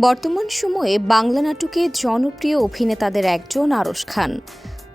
বর্তমান সময়ে বাংলা নাটকে জনপ্রিয় অভিনেতাদের একজন আরশ খান।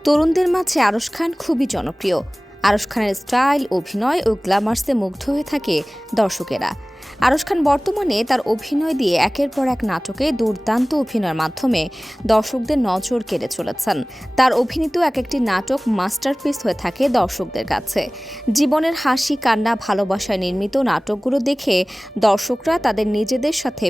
তরুণদের মাঝে আরশ খান খুবই জনপ্রিয়। আরশ খানের স্টাইল, অভিনয় ও গ্ল্যামার্সে মুগ্ধ হয়ে থাকে দর্শকেরা। আরশ খান বর্তমানে তার অভিনয় দিয়ে একের পর এক নাটকে দুর্দান্ত অভিনয়ের মাধ্যমে দর্শকদের নজর কেড়ে চলেছেন। তার অভিনীত এক একটি নাটক মাস্টারপিস হয়ে থাকে দর্শকদের কাছে। জীবনের হাসি, কান্না, ভালোবাসায় নির্মিত নাটকগুলো দেখে দর্শকরা তাদের নিজেদের সাথে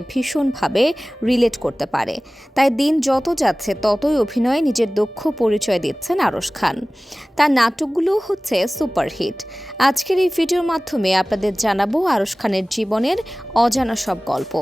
ভীষণভাবে রিলেট করতে পারে। তাই দিন যত যাচ্ছে, ততই অভিনয়ে নিজের দক্ষ পরিচয় দিচ্ছেন আরশ খান। তার নাটকগুলো হচ্ছে সুপারহিট। আজকের এই ভিডিওর মাধ্যমে আপনাদের জানাব আরশ খানের জীবনের অজানা সব গল্প।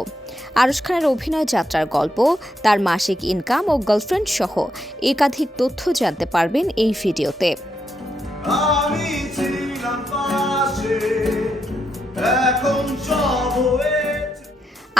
আরশ খানের অভিনয় যাত্রার গল্প তার মাসিক ইনকাম ও গার্লফ্রেন্ড সহ একাধিক তথ্য জানতে পারবেন এই ভিডিওতে।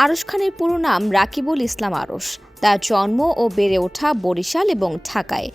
আরশ খানের পুরো নাম রাকিবুল ইসলাম আরশ। তার জন্ম ও বেড়ে ওঠা বরিশাল এবং ঢাকায়।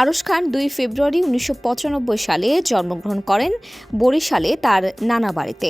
আরশ খান দুই ফেব্রুয়ারি উনিশশো পঁচানব্বই সালে জন্মগ্রহণ করেন বরিশালে তার নানা বাড়িতে।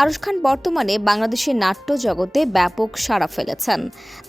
আরশ খান বর্তমানে বাংলাদেশের নাট্য জগতে ব্যাপক সাড়া ফেলেছেন।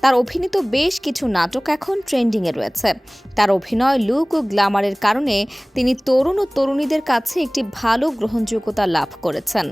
তার অভিনীত বেশ কিছু নাটক এখন ট্রেন্ডিংয়ে রয়েছে। তার অভিনয়, লুক ও গ্ল্যামারের কারণে তিনি তরুণ ও তরুণীদের কাছে একটি ভালো গ্রহণযোগ্যতা লাভ করেছেন।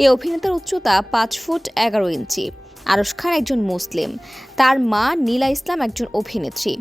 এই অভিনেতার উচ্চতা পাঁচ ফুট এগারো ইঞ্চি। আরশ খান একজন মুসলিম। তার মা নীলা ইসলাম একজন অভিনেত্রী।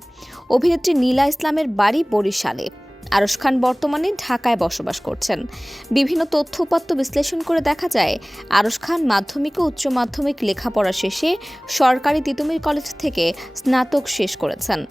অভিনেত্রী নীলা ইসলামের বাড়ি বরিশালে। আরশ খান বর্তমানে ঢাকায় বসবাস করছেন। বিভিন্ন তথ্যপত্র বিশ্লেষণ করে দেখা যায়, আরশ খান মাধ্যমিক ও উচ্চ মাধ্যমিক লেখাপড়া শেষে সরকারি তিতুমির কলেজ থেকে স্নাতক শেষ করেছেন।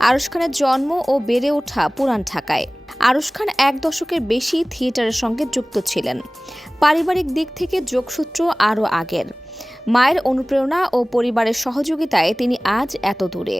আরশ খানের জন্ম ও বেড়ে ওঠা পুরান ঢাকায়। আরশ খান এক দশকের বেশি থিয়েটারের সঙ্গে যুক্ত ছিলেন। পারিবারিক দিক থেকে যোগসূত্র আরও আগের। মায়ের অনুপ্রেরণা ও পরিবারের সহযোগিতায় তিনি আজ এত দূরে।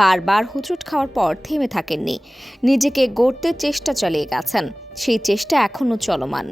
বারবার হুচট খাওয়ার পর থেমে থাকেননি। নিজেকে গড়তে চেষ্টা চালিয়ে গেছেন। সেই চেষ্টা এখনও চলমান।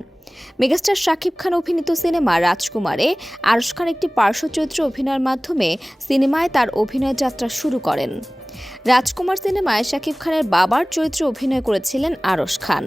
মেগাস্টার শাকিব খান অভিনীত সিনেমা রাজকুমারে আরশ খান একটি পার্শ্ব চরিত্র অভিনয়ের মাধ্যমে সিনেমায় তার অভিনয় যাত্রা শুরু করেন। রাজকুমার সিনেমায় শাকিব খানের বাবার চরিত্রে অভিনয় করেছিলেন আরশ খান।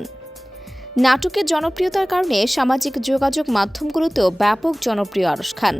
নাটকের জনপ্রিয়তার কারণে সামাজিক যোগাযোগ মাধ্যমগুলোতেও ব্যাপক জনপ্রিয় আরশ খান।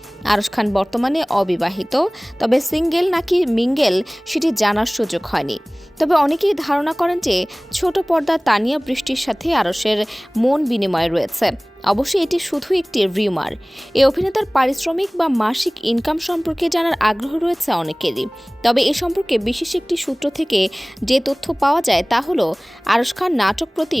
আরশ খান বর্তমানে অবিবাহিত, তবে সিঙ্গেল নাকি মিঙ্গেল সেটি জানার সুযোগ হয়নি। তবে অনেকেই ধারণা করেন যে ছোট পর্দার তানিয়া বৃষ্টির সাথে আরশের মন বিনিময় রয়েছে। অবশ্যই এটি শুধু একটি রিউমার। এই অভিনেতার পারিশ্রমিক বা মাসিক ইনকাম সম্পর্কে জানার আগ্রহ রয়েছে অনেকেরই। তবে এ সম্পর্কে বিশেষ একটি সূত্র থেকে যে তথ্য পাওয়া যায় তা হলো, আরশ খান নাটক প্রতি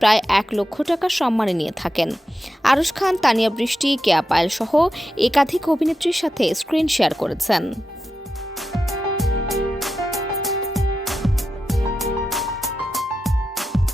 প্রায় এক লক্ষ টাকা সম্মানে নিয়ে থাকেন। আরশ খান তানিয়া বৃষ্টি, কেয়া পায়েল সহ একাধিক অভিনেত্রীর সাথে স্ক্রিন শেয়ার করেছেন।